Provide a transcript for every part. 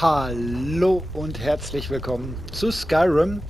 Hallo und herzlich willkommen zu Skyrim.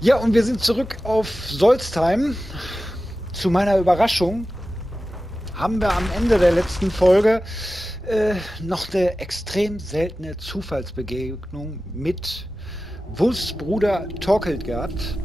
Ja, und wir sind zurück auf Solstheim. Zu meiner Überraschung haben wir am Ende der letzten Folge äh, noch eine extrem seltene Zufallsbegegnung mit Wulfs Bruder Torkeld gehabt.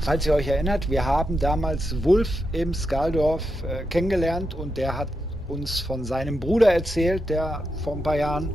Falls ihr euch erinnert, wir haben damals Wulf im Skaldorf äh, kennengelernt und der hat uns von seinem Bruder erzählt, der vor ein paar Jahren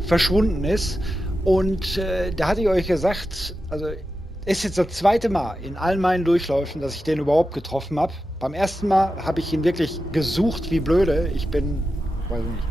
verschwunden ist. Und äh, da hatte ich euch gesagt, also ist jetzt das zweite Mal in all meinen Durchläufen, dass ich den überhaupt getroffen habe. Beim ersten Mal habe ich ihn wirklich gesucht wie blöde. Ich bin, weiß nicht,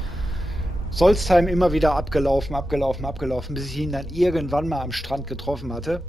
Solstheim immer wieder abgelaufen, abgelaufen, abgelaufen, bis ich ihn dann irgendwann mal am Strand getroffen hatte.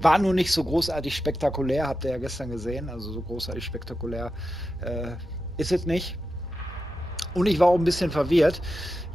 War nur nicht so großartig spektakulär, habt ihr ja gestern gesehen. Also so großartig spektakulär äh, ist es nicht. Und ich war auch ein bisschen verwirrt,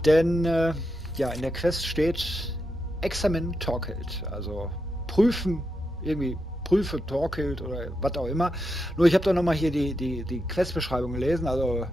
denn äh, ja, in der Quest steht Examen Torkild. Also prüfen, irgendwie prüfe Torkild oder was auch immer. Nur ich habe da nochmal hier die, die, die Questbeschreibung gelesen. Also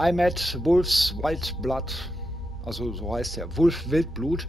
I met Wolf's White Blood. Also so heißt er, Wolf Wildblut.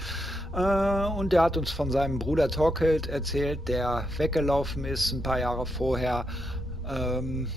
Äh, und der hat uns von seinem Bruder Torkild erzählt, der weggelaufen ist ein paar Jahre vorher. Ähm,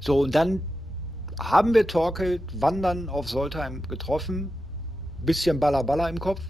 So, und dann haben wir Torkel wandern auf Soltheim getroffen. Bisschen Ballaballa im Kopf.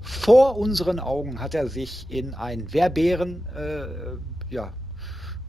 Vor unseren Augen hat er sich in einen Wehrbären äh, ja,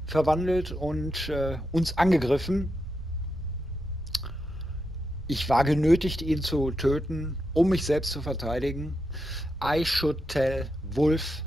verwandelt und äh, uns angegriffen. Ich war genötigt, ihn zu töten, um mich selbst zu verteidigen. I should tell Wolf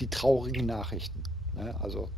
die traurigen Nachrichten. Ne? Also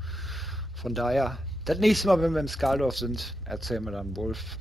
von daher das nächste Mal, wenn wir im Skaldorf sind, erzählen wir dann Wolf.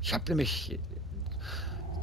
Ich habe nämlich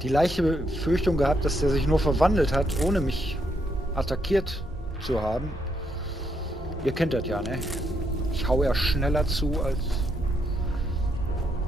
die leichte Befürchtung gehabt, dass der sich nur verwandelt hat, ohne mich attackiert zu haben. Ihr kennt das ja, ne? Ich hau ja schneller zu, als,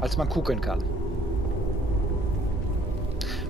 als man gucken kann.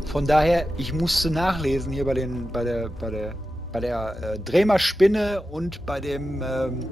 Von daher, ich musste nachlesen hier bei den, bei der, bei der, bei der äh, Drehmer-Spinne und bei dem ähm,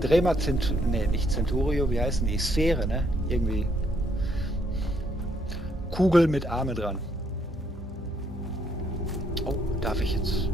Drema Centurio, nee, nicht Centurio, wie heißen die? Sphäre, ne? Irgendwie. Kugel mit Arme dran. Oh, darf ich jetzt?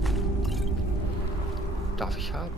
Darf ich haben?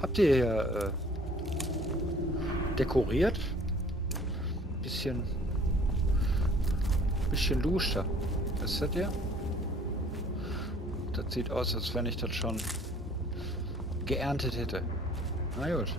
Habt ihr hier äh, dekoriert? Bisschen. Bisschen luscher. Das hier? Das sieht aus, als wenn ich das schon geerntet hätte. Na gut.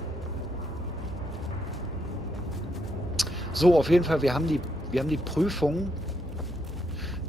So, auf jeden Fall, wir haben die, wir haben die Prüfung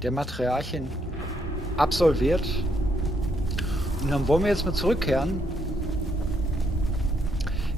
der Materialien absolviert. Und dann wollen wir jetzt mal zurückkehren.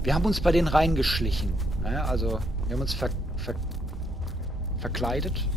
Wir haben uns bei denen reingeschlichen. Ja, also, wir haben uns ver, ver, verkleidet.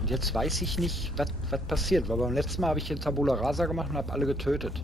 Und jetzt weiß ich nicht, was passiert. Weil beim letzten Mal habe ich den Tabula Rasa gemacht und habe alle getötet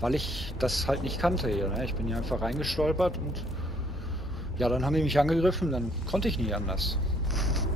weil ich das halt nicht kannte hier. Ne? Ich bin hier einfach reingestolpert und ja, dann haben die mich angegriffen, dann konnte ich nie anders.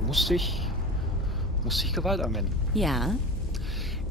Musste ich, musste ich Gewalt anwenden. Ja.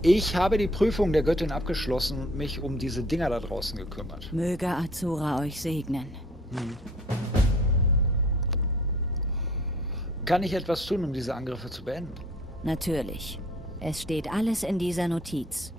Ich habe die Prüfung der Göttin abgeschlossen und mich um diese Dinger da draußen gekümmert. Möge Azura euch segnen. Hm. Kann ich etwas tun, um diese Angriffe zu beenden? Natürlich. Es steht alles in dieser Notiz.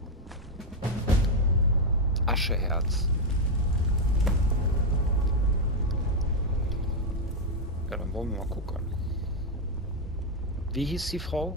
Ascheherz. Ja, dann wollen wir mal gucken. Wie hieß die Frau?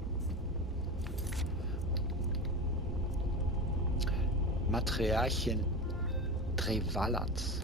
Matriarchin Trevalans.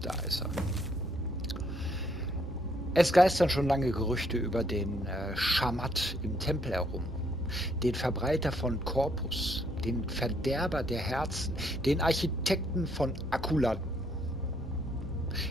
Da ist er. Es geistern schon lange Gerüchte über den äh, Schamat im Tempel herum, den Verbreiter von Corpus, den Verderber der Herzen, den Architekten von Akulan.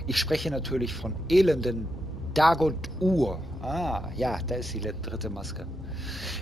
Ich spreche natürlich von elenden Dagot Ur. Ah, ja, da ist die dritte Maske.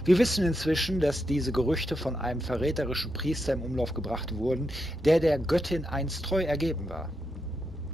Wir wissen inzwischen, dass diese Gerüchte von einem verräterischen Priester im Umlauf gebracht wurden, der der Göttin einst treu ergeben war.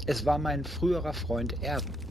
Es war mein früherer Freund Erden.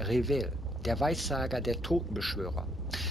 Revel, der Weissager der Totenbeschwörer.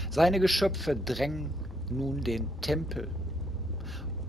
Seine Geschöpfe drängen nun den Tempel.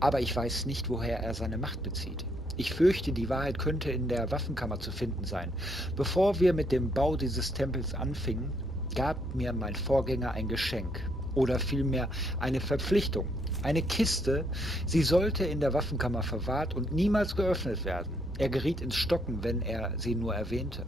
Aber ich weiß nicht, woher er seine Macht bezieht. Ich fürchte, die Wahrheit könnte in der Waffenkammer zu finden sein. Bevor wir mit dem Bau dieses Tempels anfingen, gab mir mein Vorgänger ein Geschenk oder vielmehr eine Verpflichtung. Eine Kiste, sie sollte in der Waffenkammer verwahrt und niemals geöffnet werden. Er geriet ins Stocken, wenn er sie nur erwähnte.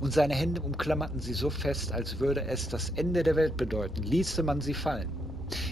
Und seine Hände umklammerten sie so fest, als würde es das Ende der Welt bedeuten, ließe man sie fallen.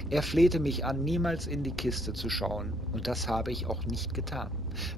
Er flehte mich an, niemals in die Kiste zu schauen, und das habe ich auch nicht getan.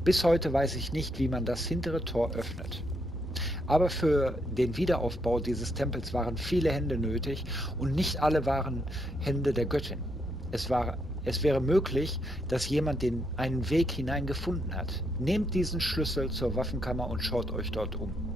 Bis heute weiß ich nicht, wie man das hintere Tor öffnet. Aber für den Wiederaufbau dieses Tempels waren viele Hände nötig, und nicht alle waren Hände der Göttin. Es war es wäre möglich, dass jemand den, einen Weg hineingefunden hat. Nehmt diesen Schlüssel zur Waffenkammer und schaut euch dort um.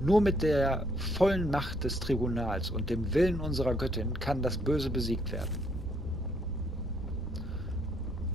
Nur mit der vollen Macht des Tribunals und dem Willen unserer Göttin kann das Böse besiegt werden.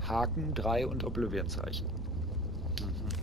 Haken 3 und Oblivionzeichen. Mhm.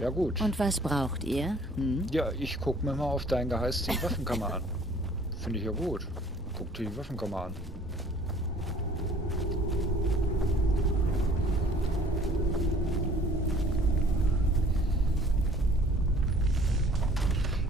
Ja gut. Und was braucht ihr? Hm? Ja, ich guck mir mal auf dein Geheiß die Waffenkammer an. Finde ich ja gut. Guck dir die Waffenkammer an.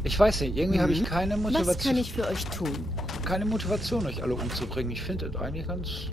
Ich weiß nicht, irgendwie mhm. habe ich mhm. keine Motivation. Was kann ich für euch tun? Keine Motivation, euch alle umzubringen. Ich finde es eigentlich ganz,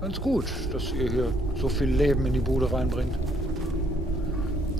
ganz gut, dass ihr hier so viel Leben in die Bude reinbringt.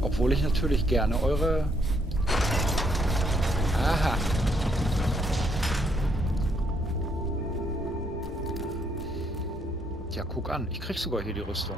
Obwohl ich natürlich gerne eure... Aha. Ja, guck an. Ich krieg sogar hier die Rüstung.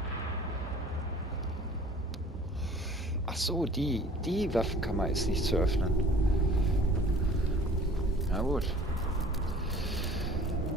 Ach so, die, die Waffenkammer ist nicht zu öffnen. Na gut.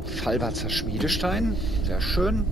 Falbatzer Schmiedestein. Sehr schön.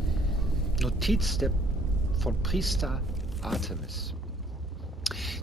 Notiz der, von Priester Artemis.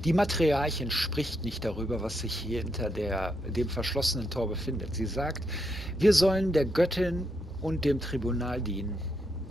Die Matriarchin spricht nicht darüber, was sich hier hinter der, dem verschlossenen Tor befindet. Sie sagt, wir sollen der Göttin und dem Tribunal dienen.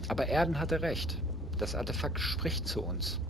Aber Erden hatte recht. Das Artefakt spricht zu uns.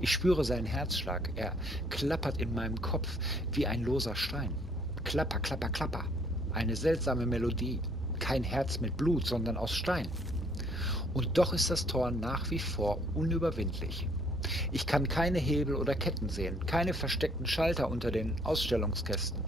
Ich spüre seinen Herzschlag. Er klappert in meinem Kopf wie ein loser Stein. Klapper, klapper, klapper. Eine seltsame Melodie. Kein Herz mit Blut, sondern aus Stein. Und doch ist das Tor nach wie vor unüberwindlich. Ich kann keine Hebel oder Ketten sehen, keine versteckten Schalter unter den Ausstellungskästen.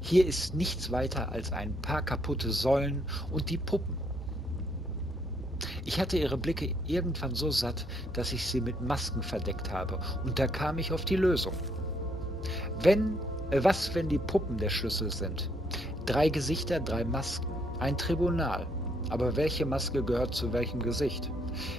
Hier ist nichts weiter als ein paar kaputte Säulen und die Puppen, ich hatte ihre Blicke irgendwann so satt, dass ich sie mit Masken verdeckt habe, und da kam ich auf die Lösung. Wenn, äh, was, wenn die Puppen der Schlüssel sind? Drei Gesichter, drei Masken, ein Tribunal. Aber welche Maske gehört zu welchem Gesicht?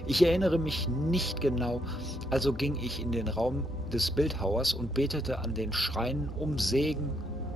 Ich erinnere mich nicht genau, also ging ich in den Raum des Bildhauers und betete an den Schreinen, um Segen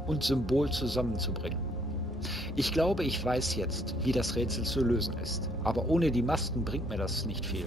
und Symbol zusammenzubringen. Ich glaube, ich weiß jetzt, wie das Rätsel zu lösen ist. Aber ohne die Masken bringt mir das nicht viel.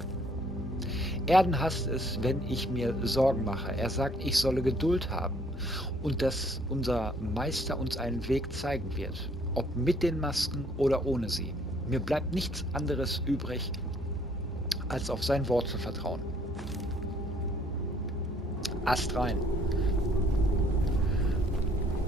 Erden hasst es, wenn ich mir Sorgen mache. Er sagt, ich solle Geduld haben und dass unser Meister uns einen Weg zeigen wird, ob mit den Masken oder ohne sie. Mir bleibt nichts anderes übrig, als auf sein Wort zu vertrauen. Ast rein.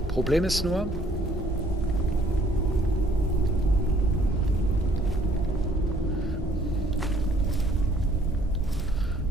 Problem ist nur,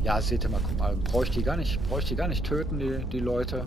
Ja, seht ihr mal, guck mal, brauche ich die gar nicht, brauche ich die gar nicht töten, die, die Leute.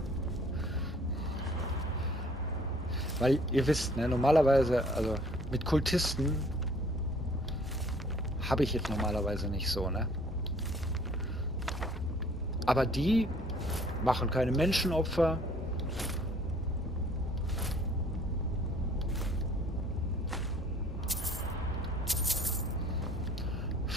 Weil ihr wisst, ne, normalerweise, also mit Kultisten habe ich jetzt normalerweise nicht so, ne? Aber die machen keine Menschenopfer,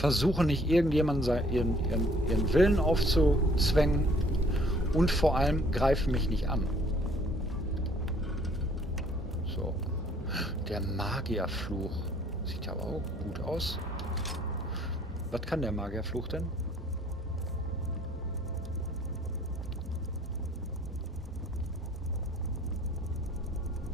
versuchen nicht irgendjemanden ihren, ihren, ihren Willen aufzuzwängen und vor allem greifen mich nicht an. So. Der Magierfluch. Sieht ja auch gut aus. Was kann der Magierfluch denn?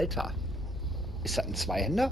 Alter. Ist das ein Zweihänder?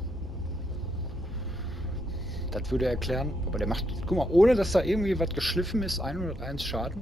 Das würde erklären, aber der macht, guck mal, ohne dass da irgendwie was geschliffen ist, 101 Schaden.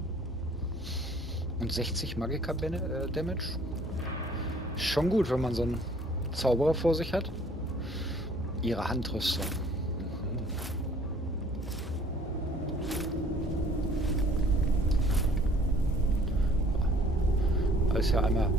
Und 60 Magika äh, Damage. Schon gut, wenn man so einen Zauberer vor sich hat. Ihre Handrüstung. Mhm. ist ja einmal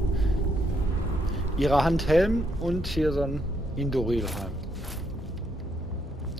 ihre Handhelm und hier so ein Indorilheim.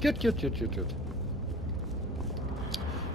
Gut, gut, gut, gut, gut.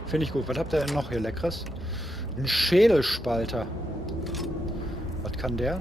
Finde ich gut. Was habt ihr denn noch hier Leckeres? Ein Schädelspalter. Was kann der?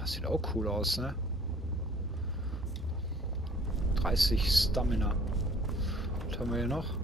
Das sieht auch cool aus, ne? 30 Stamina. Was haben wir hier noch?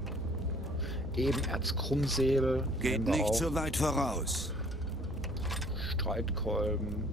Ebenerz Krummsäbel. Geht nicht so weit voraus. Streitkolben.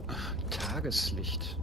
Tageslicht.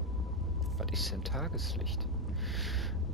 Was ist denn Tageslicht?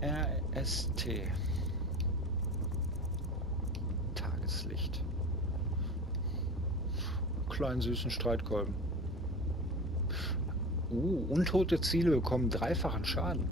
RST. Tageslicht. Kleinen süßen Streitkolben. Uh, untote Ziele bekommen dreifachen Schaden.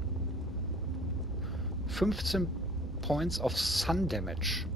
15 Points of Sun Damage.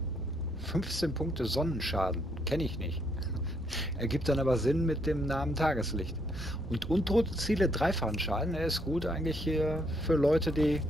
15 Punkte Sonnenschaden. Kenne ich nicht. Ergibt dann aber Sinn mit dem Namen Tageslicht. Und untote Ziele dreifachen Schaden. Er ist gut eigentlich hier für Leute, die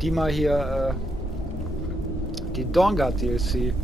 die mal hier äh, die Dawnguard DLC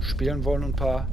spielen wollen und ein paar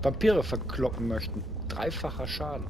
Vampire verkloppen möchten. Dreifacher Schaden.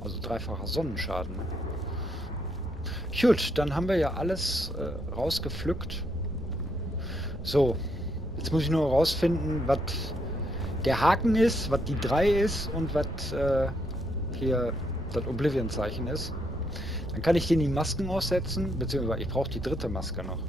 Also dreifacher Sonnenschaden. Gut, dann haben wir ja alles äh, rausgepflückt. So, jetzt muss ich nur rausfinden, was der Haken ist, was die 3 ist und was äh, hier das Oblivion-Zeichen ist. Dann kann ich den die Masken aussetzen, beziehungsweise ich brauche die dritte Maske noch.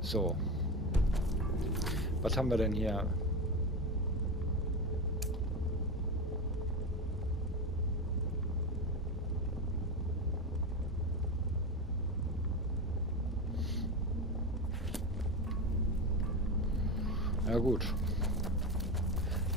So. Was haben wir denn hier? Ja gut.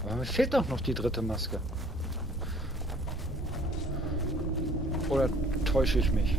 Aber mir fehlt doch noch die dritte Maske. Oder täusche ich mich?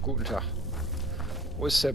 Guten Tag. Wo ist der,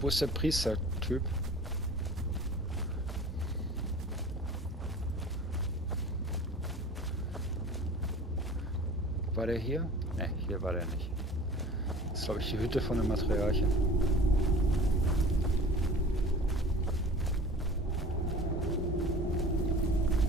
wo ist der Priester-Typ? War der hier? Ne, hier war der nicht. Das ist, glaube ich, die Hütte von dem Materialchen.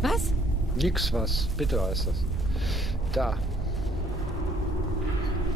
Was? Nix was. Bitte heißt das. Da.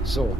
So.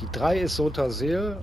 Die 3 ist Sotaseel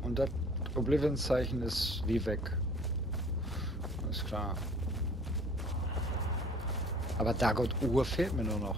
und das Oblivion-Zeichen ist wie weg. Alles klar. Aber Dagot Uhr fehlt mir nur noch.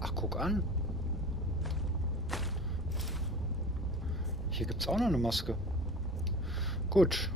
Ach, guck an. Hier gibt es auch noch eine Maske. Gut.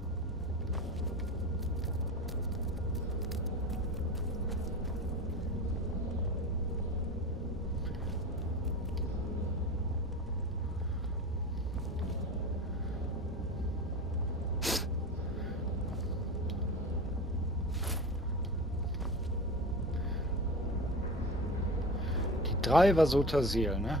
3 war Sotasil, ne?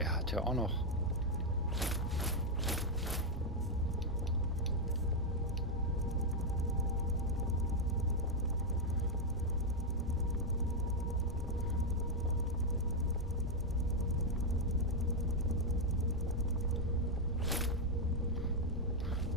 Er hat ja auch noch...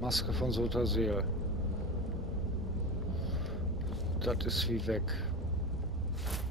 Maske von Sotasil. Das ist wie weg.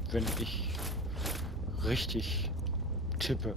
Wenn ich richtig tippe.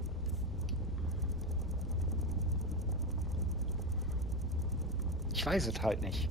Ich weiß es halt nicht.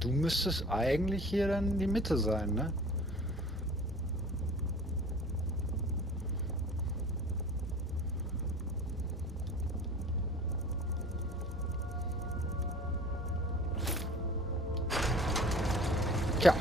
Du müsstest eigentlich hier dann die Mitte sein, ne? Tja,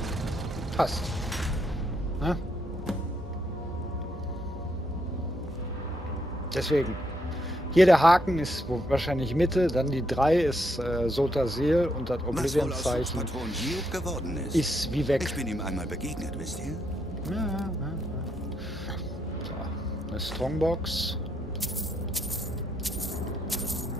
passt. Ne? Deswegen. Hier der Haken ist wahrscheinlich Mitte, dann die 3 ist äh, Sotaseel und das Oblivion-Zeichen ist. ist wie weg. Ich bin ihm einmal begegnet, wisst ihr? Ja, ja, ja. So, eine Strongbox.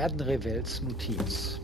Erdenrevels Notiz.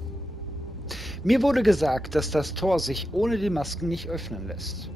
Mir wurde gesagt, dass das Tor sich ohne die Masken nicht öffnen lässt.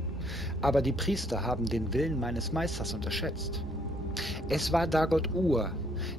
Aber die Priester haben den Willen meines Meisters unterschätzt. Es war Dagot Ur,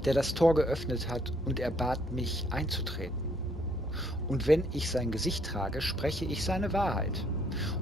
der das Tor geöffnet hat und er bat mich einzutreten. Und wenn ich sein Gesicht trage, spreche ich seine Wahrheit.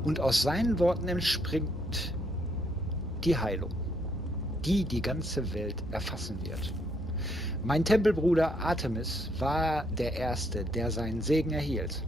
Und aus seinen Worten entspringt die Heilung, die die ganze Welt erfassen wird. Mein Tempelbruder Artemis war der Erste, der seinen Segen erhielt.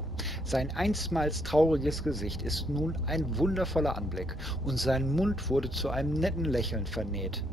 Sein einstmals trauriges Gesicht ist nun ein wundervoller Anblick und sein Mund wurde zu einem netten Lächeln vernäht.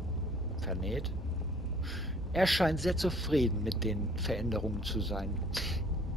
Vernäht? Er scheint sehr zufrieden mit den Veränderungen zu sein,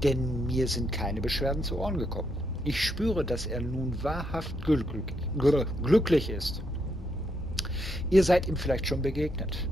denn mir sind keine Beschwerden zu Ohren gekommen. Ich spüre, dass er nun wahrhaft glücklich, ist. Ihr seid ihm vielleicht schon begegnet.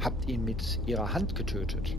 Habt ihn mit ihrer Hand getötet.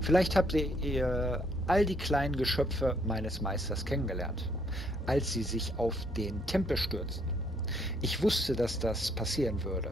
Vielleicht habt ihr all die kleinen Geschöpfe meines Meisters kennengelernt, als sie sich auf den Tempel stürzten. Ich wusste, dass das passieren würde.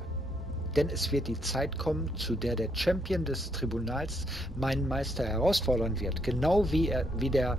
Denn es wird die Zeit kommen, zu der der Champion des Tribunals meinen Meister herausfordern wird, genau wie, er, wie der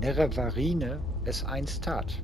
Nerevarine es einst tat.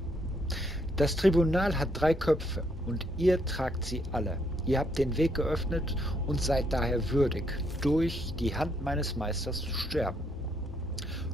Das Tribunal hat drei Köpfe und ihr tragt sie alle. Ihr habt den Weg geöffnet und seid daher würdig, durch die Hand meines Meisters zu sterben.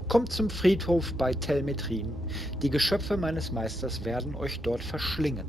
Kommt zum Friedhof bei Telmetrin. Die Geschöpfe meines Meisters werden euch dort verschlingen.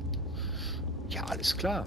Ja, alles klar.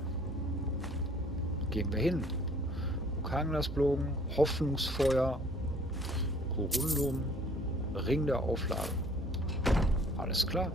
Gehen wir hin. Kanglasbogen, Hoffnungsfeuer, Corundum, Ring der Aufladung. Alles klar.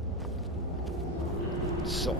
So.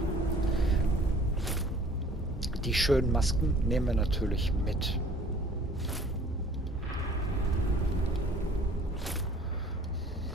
Die schönen Masken nehmen wir natürlich mit.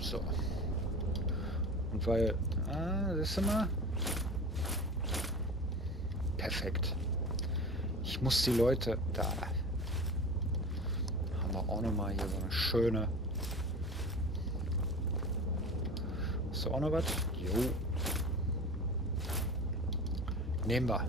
So. Und weil... Ah, siehst du mal? Perfekt. Ich muss die Leute... Da. Haben wir auch nochmal hier so eine schöne... Hast du auch noch was? Jo. Nehmen wir.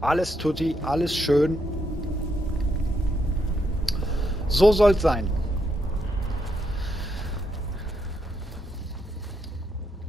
Alles tutti, alles schön. So soll's sein.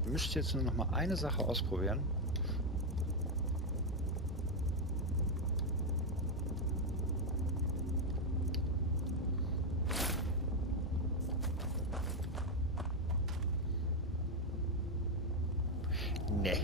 Ich müsste jetzt nur noch mal eine Sache ausprobieren. Nee.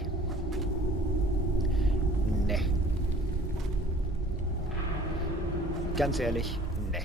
Nee. Ganz ehrlich, nee.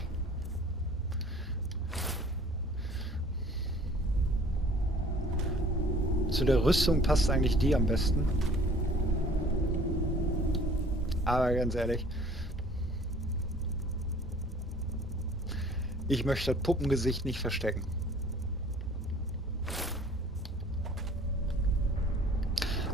Zu der Rüstung passt eigentlich die am besten. Aber ganz ehrlich. Ich möchte das Puppengesicht nicht verstecken.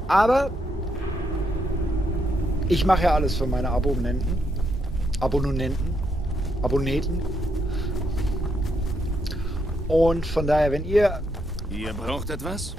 Aber ich mache ja alles für meine Abonnenten. Abonnenten. Abonnenten. Und von daher, wenn ihr Ihr braucht etwas?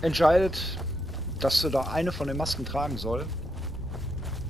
entscheidet, dass du da eine von den Masken tragen soll,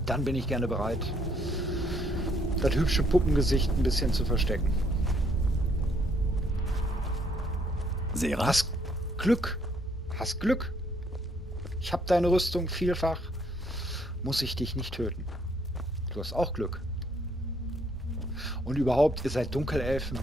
dann bin ich gerne bereit, das hübsche Puppengesicht ein bisschen zu verstecken. Sera? Hast Glück. Hast Glück. Ich habe deine Rüstung vielfach. Muss ich dich nicht töten. Du hast auch Glück. Und überhaupt, ihr seid Dunkelelfen.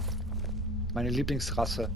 Meine Lieblingsrasse.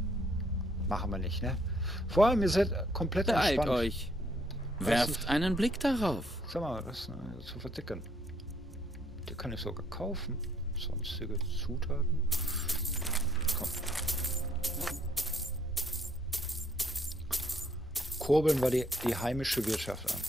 Machen wir nicht, ne? Vor allem, ihr seid komplett Beeilt entspannt. euch. Werft ist- einen Blick darauf. Sag mal, das ist äh, zu verdicken. Die kann ich sogar kaufen. Sonstige Zutaten. Komm. Kurbeln wir die, die heimische Wirtschaft an.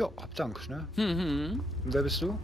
Ja, hab Dank, ne? Mhm. Und wer bist du?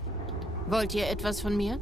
Wollt ihr etwas von mir?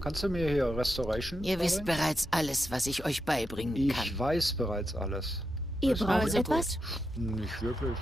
Kannst du mir hier Restoration? Ihr wisst bereits alles, was ich euch beibringen kann. Ich weiß bereits alles. Ihr braucht also etwas? Nicht wirklich.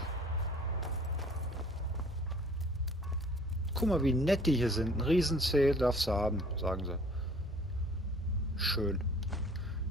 Guck mal, wie nett die hier sind. Ein Riesenzeh darfst du haben, sagen sie. Schön.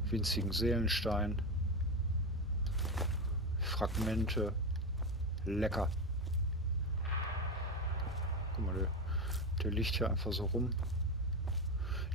Winzigen Seelenstein. Fragmente. Lecker. Guck mal, der, der liegt hier einfach so rum.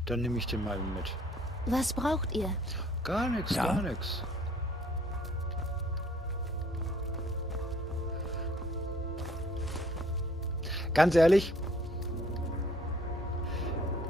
Dann nehme ich den mal mit. Was braucht ihr? Gar nichts, Ja. gar nichts. Ganz ehrlich,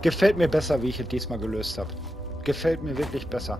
gefällt mir besser, wie ich es diesmal gelöst habe. Gefällt mir wirklich besser.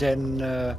Denn, äh,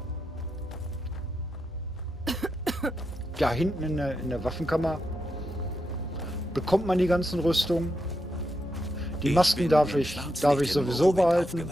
ja, hinten in der, in der Waffenkammer bekommt man die ganzen Rüstungen. Die Masken darf ich, darf ich sowieso behalten.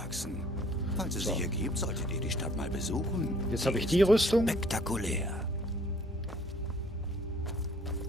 Falls es So. sich ergibt, solltet ihr die Stadt mal besuchen. Jetzt habe ich die Rüstung. Spektakulär.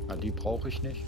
Na, die brauche ich nicht.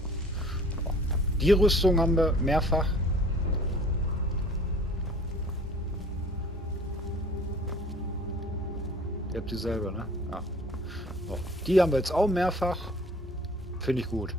Die Rüstung haben wir mehrfach. Ihr habt dieselbe, ne? Ja. So. Die haben wir jetzt auch mehrfach. Finde ich gut.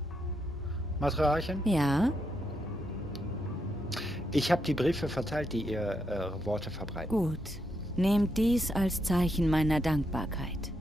Matriarchin, Ja, ich habe die Briefe verteilt, die ihr äh, Worte verbreiten. gut. Nehmt dies als Zeichen meiner Dankbarkeit.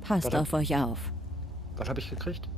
Passt Warte. auf euch auf. Was habe ich gekriegt?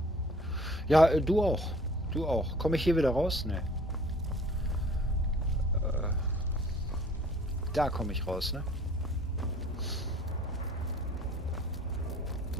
Ja, äh, du auch. Du auch. Komme ich hier wieder raus? Nee. Äh, da komme ich raus, ne?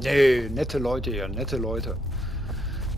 Nee, nette Leute hier, nette Leute.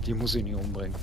Die muss ich nicht umbringen.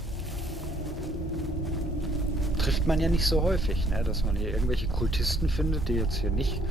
Trifft man ja nicht so häufig, ne? Dass man hier irgendwelche Kultisten findet, die jetzt hier nicht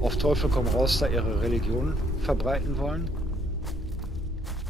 auf Teufel komm raus da ihre Religion verbreiten wollen.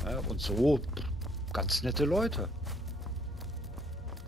Ja, und so ganz nette Leute.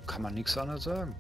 Kann man nichts anderes sagen.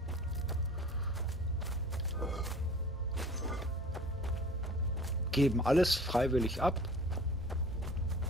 Geben alles freiwillig ab.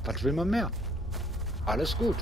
Was will man mehr? Alles gut.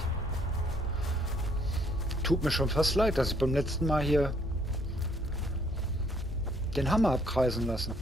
Tut mir schon fast leid, dass ich beim letzten Mal hier den Hammer abkreisen lassen.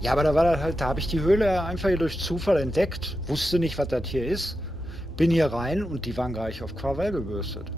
Ja, aber da war das halt, da habe ich die Höhle einfach hier durch Zufall entdeckt, wusste nicht, was das hier ist, bin hier rein und die waren gleich auf Krawall gebürstet.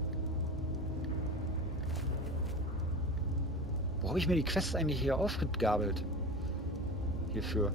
Wo habe ich mir die Quest eigentlich hier aufgegabelt? Hierfür.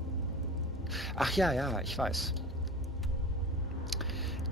Ach ja, ja, ich weiß.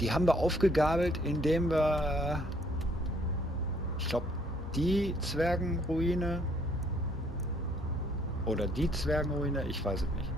Die haben wir aufgegabelt, indem wir, ich glaube, die Zwergenruine oder die Zwergenruine, ich weiß es nicht.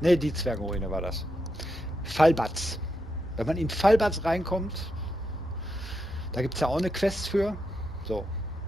Ne, die Zwergenruine war das. Fallbatz. Wenn man in Fallbatz reinkommt, da gibt es ja auch eine Quest für. So.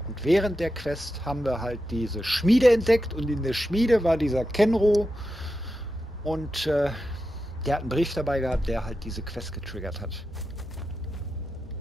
Und während der Quest haben wir halt diese Schmiede entdeckt und in der Schmiede war dieser Kenro und äh, der hat einen Brief dabei gehabt, der halt diese Quest getriggert hat.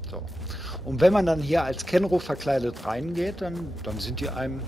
So. Und wenn man dann hier als Kenro verkleidet reingeht, dann, dann sind die einem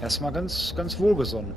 erstmal ganz, ganz wohlgesonnen.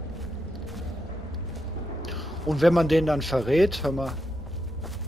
Und wenn man den dann verrät, hör mal,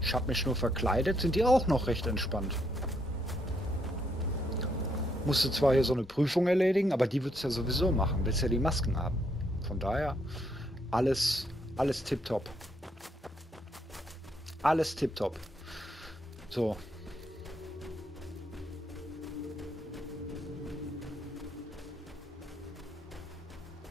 ich hab mich nur verkleidet, sind die auch noch recht entspannt. Musste zwar hier so eine Prüfung erledigen, aber die wird's ja sowieso machen, willst ja die Masken haben. Von daher, alles, alles tipptopp. Alles tipptopp. So.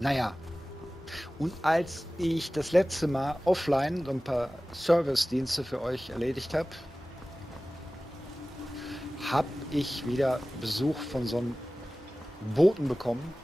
Naja, Und als ich das letzte Mal offline so ein paar Service-Dienste für euch erledigt habe, habe ich wieder Besuch von so einem Boten bekommen.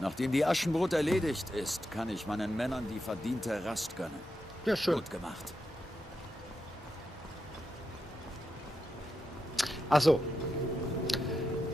Nachdem die Aschenbrot erledigt ist, kann ich meinen Männern die verdiente Rast gönnen. Ja, schön. Gut gemacht. Achso.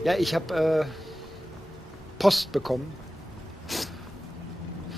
Ja, ich habe äh, Post bekommen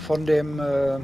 von dem äh,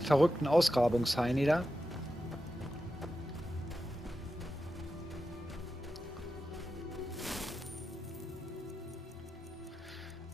verrückten Ausgrabungsheini da.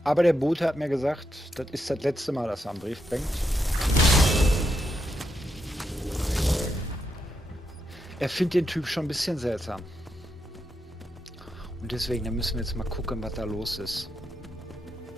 Aber der Bote hat mir gesagt, das ist das letzte Mal, dass er einen Brief bringt. Er findet den Typ schon ein bisschen seltsam. Und deswegen, da müssen wir jetzt mal gucken, was da los ist.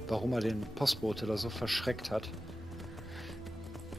Warum er den Postbote da so verschreckt hat,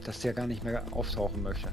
dass der gar nicht mehr auftauchen möchte.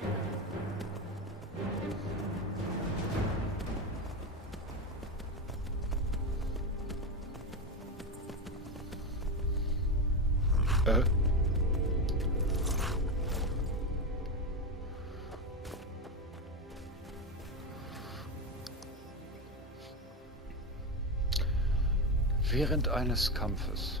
Eines Kampfes.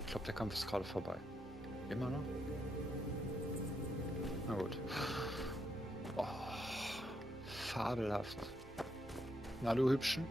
Ich glaube, der Kampf ist gerade vorbei. Immer noch? Na gut. Oh, fabelhaft. Na, du Hübschen.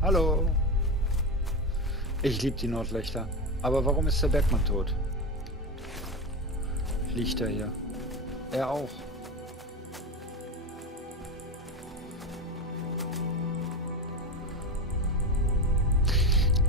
Hallo. Ich liebe die Nordlichter. Aber warum ist der Bergmann tot? Liegt er hier? Er auch.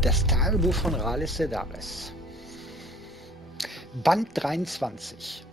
Das Tagebuch von Rales Sedaris. Band 23.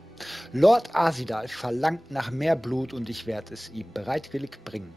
Lord Asidal verlangt nach mehr Blut und ich werde es ihm bereitwillig bringen.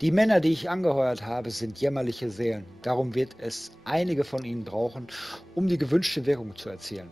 Die Männer, die ich angeheuert habe, sind jämmerliche Seelen. Darum wird es einige von ihnen brauchen, um die gewünschte Wirkung zu erzielen.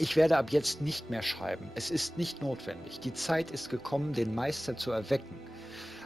Ich werde ab jetzt nicht mehr schreiben. Es ist nicht notwendig. Die Zeit ist gekommen, den Meister zu erwecken,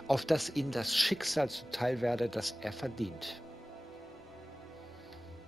auf dass ihm das Schicksal zuteil werde, das er verdient.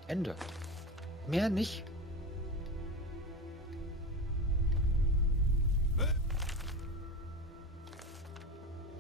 Ende. Mehr nicht.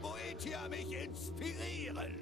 Poetia mich inspirieren.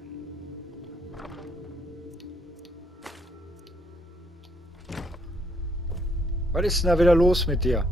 Was ist denn da wieder los mit dir?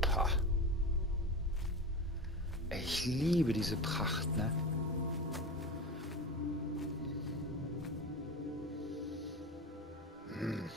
Pah. Ich liebe diese Pracht, ne? Hm.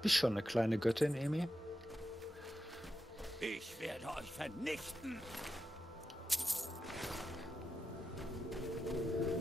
Bist schon eine kleine Göttin, Emi? Ich werde euch vernichten.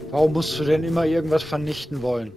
Warum musst du denn immer irgendwas vernichten wollen?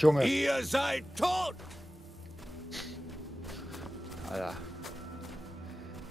Junge, Ihr seid tot. Alter.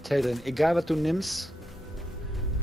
Telden, egal was du nimmst,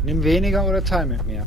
nimm weniger oder teil mit mir.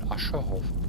Ein Aschehaufen.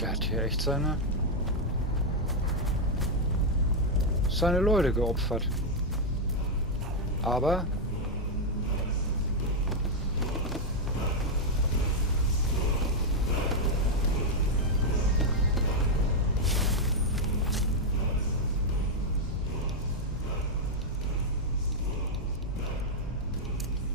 Der hat hier echt seine seine Leute geopfert. Aber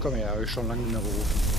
Komm her, habe ich schon lange nicht mehr berufen.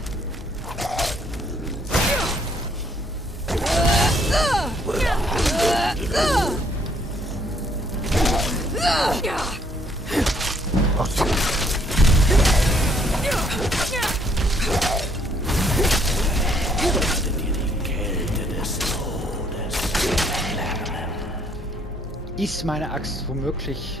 Ist meine Axt womöglich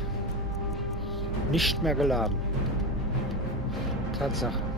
nicht mehr geladen? Tatsache.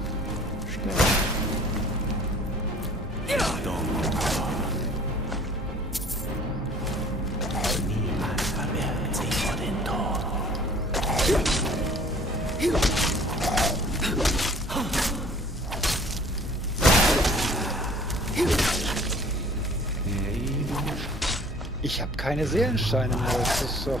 Keine Seelensteine mehr. Das ist doch.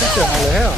Kommt denn alle her?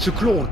Zyklon.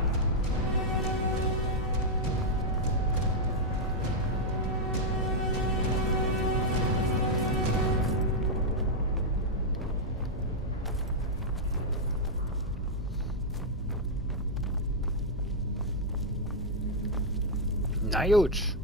Na gut.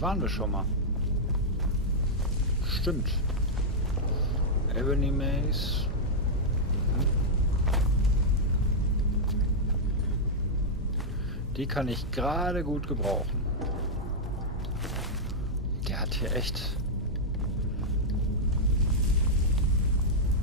Waren wir schon mal. Stimmt. Ebony Maze. Die kann ich gerade gut gebrauchen. Der hat hier echt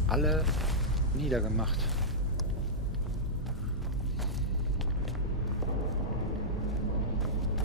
alle niedergemacht.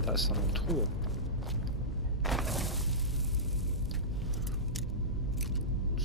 Da ist noch eine Truhe.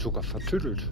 Sogar vertüttelt.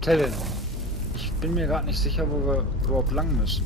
Tellen. Ich bin mir gerade nicht sicher, wo wir überhaupt lang müssen.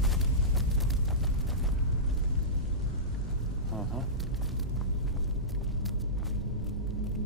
Aha.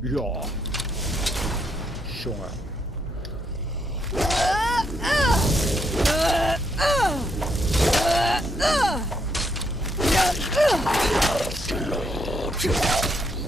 Ja. Junge.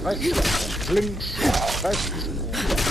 Rechts, links, rechts,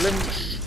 links.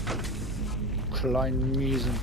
Kleinen miesen.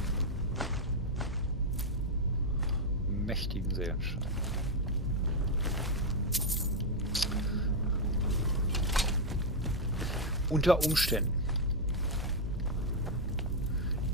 Mächtigen Seelenstein. Unter Umständen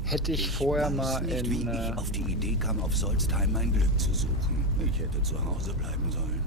hätte ich vorher weiß mal nicht, in wie äh, ich auf die Idee kam, auf Solstheim mein Glück zu suchen. Ich hätte zu Hause bleiben sollen.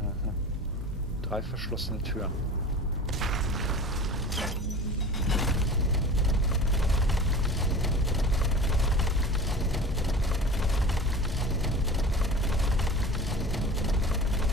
drei verschlossene Türen.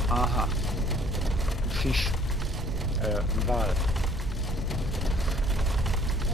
Aha. Ein Fisch. Äh, ein Wal.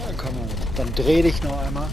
Ja, kann man. Dann dreh dich noch einmal.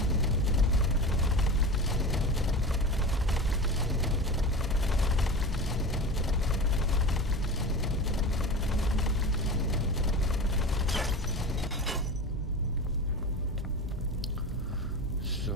So.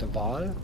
Der Wal.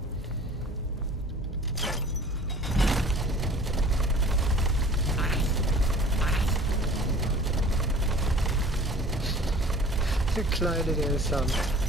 Kleine, der ist am,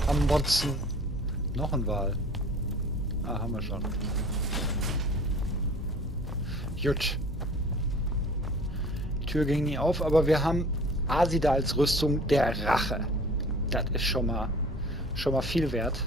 am Motzen. Noch ein Wal. Ah, haben wir schon. Gut. Tür ging nie auf, aber wir haben Asida als Rüstung der Rache. Das ist schon mal schon mal viel wert.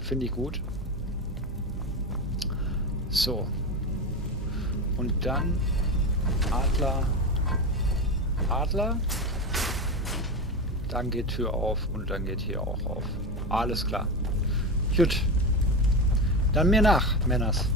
Finde ich gut. So. Und dann Adler. Adler. Dann geht Tür auf und dann geht hier auch auf. Alles klar. Gut. Dann mir nach, Männers.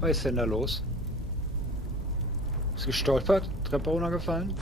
Was ist denn da los? Ist gestolpert? Treppe runtergefallen?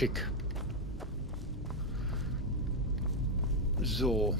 Schick. So.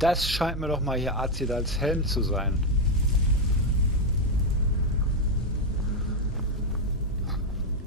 Das scheint mir doch mal hier Azid als Helm zu sein.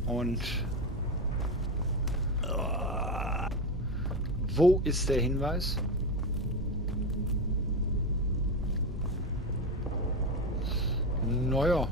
Und wo ist der Hinweis? Naja.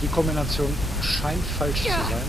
Die Kombination scheint falsch Ja. zu sein.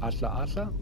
Adler, Adler.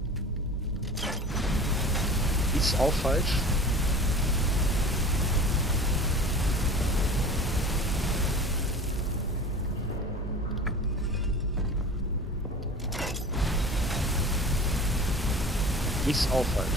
Ist auch falsch. Ist auch falsch.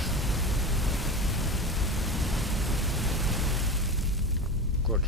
Gut.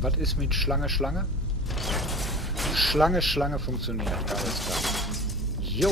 Was ist mit Schlange, Schlange? Schlange, Schlange funktioniert. Alles klar. Jo.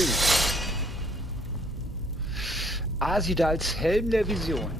Asida als Helm der Vision.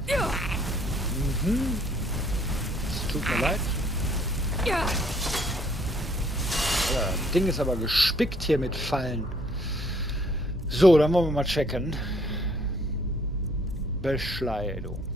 Mhm. Es tut mir leid. Ja. Ja, das Ding ist aber gespickt hier mit Fallen. So, dann wollen wir mal checken. Beschleidung.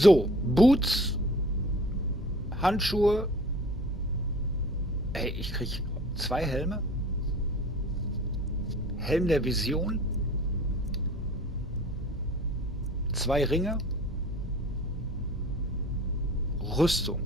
So, Boots, Handschuhe. Ey, ich krieg zwei Helme. Helm der Vision. Zwei Ringe. Rüstung.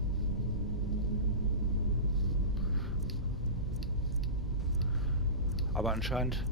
Aber anscheinend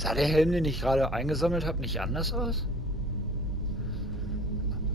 Sah der Helm, den ich gerade eingesammelt habe, nicht anders aus?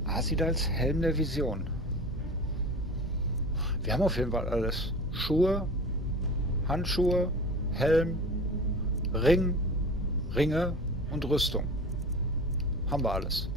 Ah, sieht als Helm der Vision. Wir haben auf jeden Fall alles. Schuhe, Handschuhe, Helm, Ring, Ringe und Rüstung. Haben wir alles.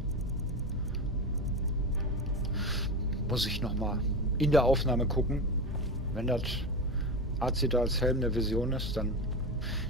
Muss ich noch mal in der Aufnahme gucken. Wenn das Azida als Helm der Vision ist, dann,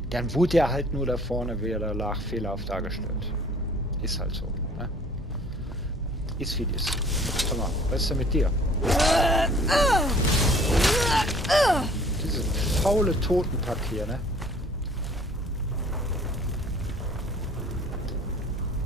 dann wurde er halt nur da vorne, wie er da lag, fehlerhaft dargestellt. Ist halt so. Ne? Ist wie ist. Sag mal, was ist denn mit dir? Diese faule Totenpack hier, ne?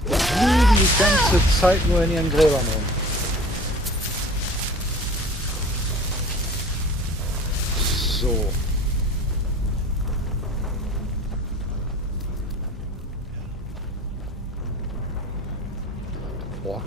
Die ganze Zeit nur in ihren Gräbern rum. So.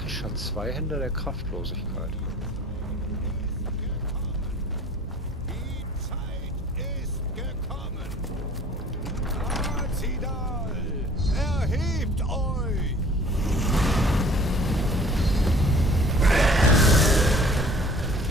Orkisch hat zwei Hände der Kraftlosigkeit.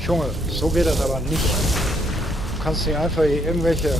Junge, so geht das aber nicht. Du kannst nicht einfach hier irgendwelche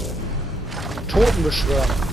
Toten beschwören.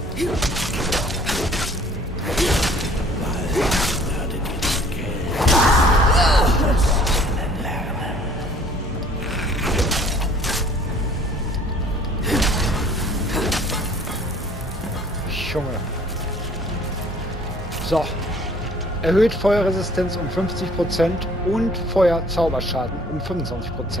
Erhöht Feuerresistenz um 50% und Feuerzauberschaden um 25%.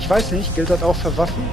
Ich weiß nicht, gilt das auch für Waffen?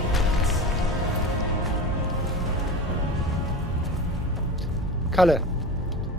Kalle,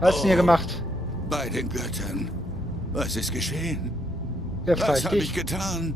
was hast du hier Oh. gemacht? Bei den Göttern. Was ist geschehen? Wer Was habe ich getan?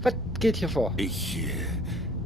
Was geht hier vor? Ich.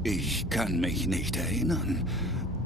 äh, Ich kann mich nicht erinnern.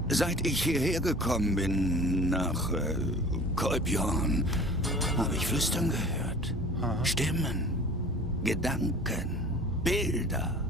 Seit ich hierher gekommen bin, nach äh, Kolbjorn, habe ich Flüstern gehört. Stimmen, Gedanken, Bilder.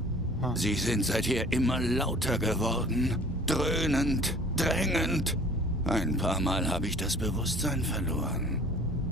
Sie sind seither immer lauter geworden. Dröhnend, drängend. Ein paar Mal habe ich das Bewusstsein verloren.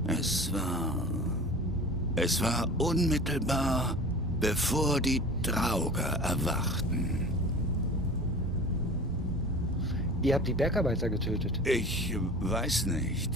Es war. Es war unmittelbar, bevor die Drauger erwachten. Ihr habt die Bergarbeiter getötet. Ich weiß nicht.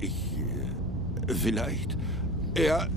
Ich. äh, Vielleicht. Er.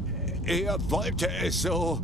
Er wollte es so.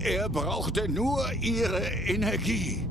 Er brauchte nur ihre Energie.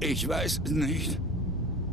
Ich weiß nicht.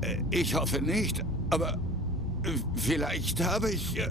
Äh, Ich hoffe nicht, aber. äh, Vielleicht habe ich. äh,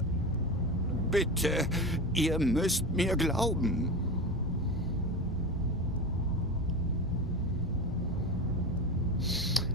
Bitte, ihr müsst mir glauben.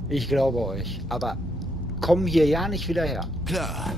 Ich glaube euch. Aber kommen hier ja nicht wieder her. Klar,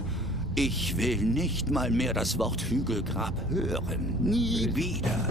ich will nicht mal mehr das Wort Hügelgrab hören. Nie wieder.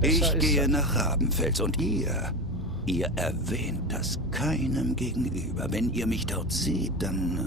Ich gehe nach Rabenfels und ihr, ihr erwähnt das keinem gegenüber. Wenn ihr mich dort seht, dann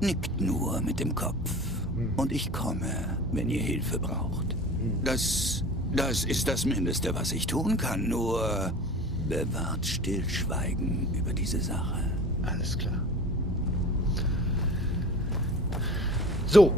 äh, nickt nur mit dem Kopf. Hm. Und ich komme, wenn ihr Hilfe braucht. Das, das ist das Mindeste, was ich tun kann. Nur bewahrt Stillschweigen über diese Sache. Alles klar. So.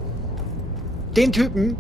Den Typen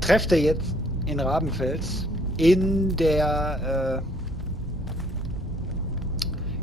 trefft er jetzt in Rabenfels in der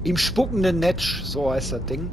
äh, im spuckenden Netsch, so heißt das Ding.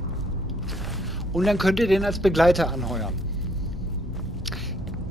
Und dann könnt ihr den als Begleiter anheuern.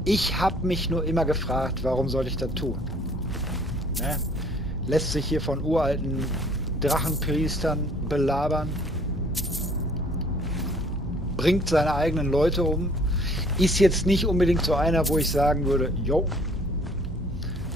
Ich habe mich nur immer gefragt, warum sollte ich das tun? Ne? Lässt sich hier von uralten Drachenpriestern belabern. Bringt seine eigenen Leute um. Ist jetzt nicht unbedingt so einer, wo ich sagen würde, jo,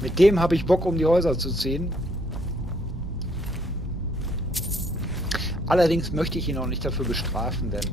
mit dem habe ich Bock, um die Häuser zu ziehen. Allerdings möchte ich ihn auch nicht dafür bestrafen, denn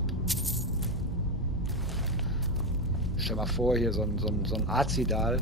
stell mal vor, hier so ein, so ein, so ein Azidal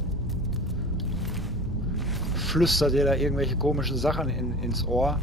flüstert dir da irgendwelche komischen Sachen in, ins Ohr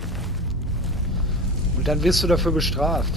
und dann wirst du dafür bestraft.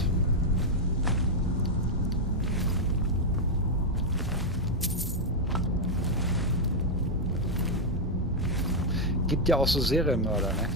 Gibt ja auch so Serienmörder, ne?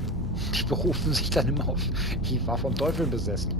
Die berufen sich dann immer auf, ich war vom Teufel besessen.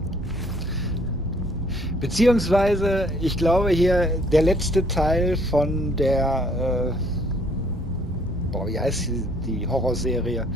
Beziehungsweise, ich glaube hier, der letzte Teil von der, äh, boah, wie heißt die, die Horrorserie?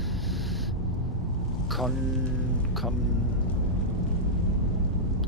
Con, Con,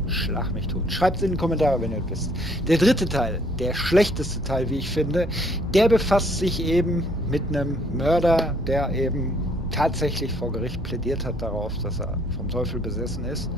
Schlag mich tot. Schreibt es in die Kommentare, wenn ihr es wisst. Der dritte Teil, der schlechteste Teil, wie ich finde, der befasst sich eben mit einem Mörder, der eben tatsächlich vor Gericht plädiert hat darauf, dass er vom Teufel besessen ist.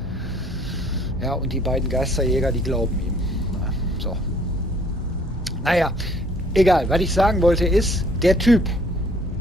Ja, und die beiden Geisterjäger, die glauben ihm. So. Naja, egal. Was ich sagen wollte ist, der Typ,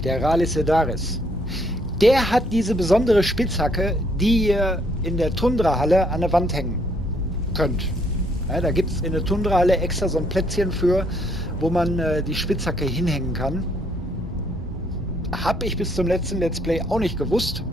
der Ralis Sedaris, der hat diese besondere Spitzhacke, die ihr in der Tundrahalle an der Wand hängen könnt. Ja, da gibt es in der Tundrahalle extra so ein Plätzchen für, wo man äh, die Spitzhacke hinhängen kann. Hab ich bis zum letzten Let's Play auch nicht gewusst.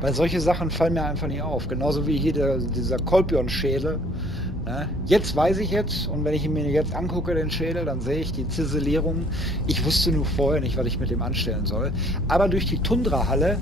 Weil solche Sachen fallen mir einfach nicht auf. Genauso wie hier der, dieser Kolpion-Schädel. Ne? Jetzt weiß ich jetzt, und wenn ich mir jetzt angucke, den Schädel, dann sehe ich die Ziselierung. Ich wusste nur vorher nicht, was ich mit dem anstellen soll. Aber durch die Tundra-Halle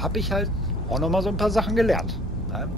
habe ich halt auch nochmal so ein paar Sachen gelernt. Ne?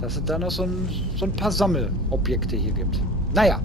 Dass es da noch so ein, so ein paar Sammelobjekte hier gibt. Naja,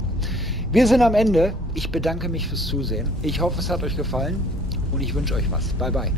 wir sind am Ende. Ich bedanke mich fürs Zusehen. Ich hoffe, es hat euch gefallen und ich wünsche euch was. Bye, bye.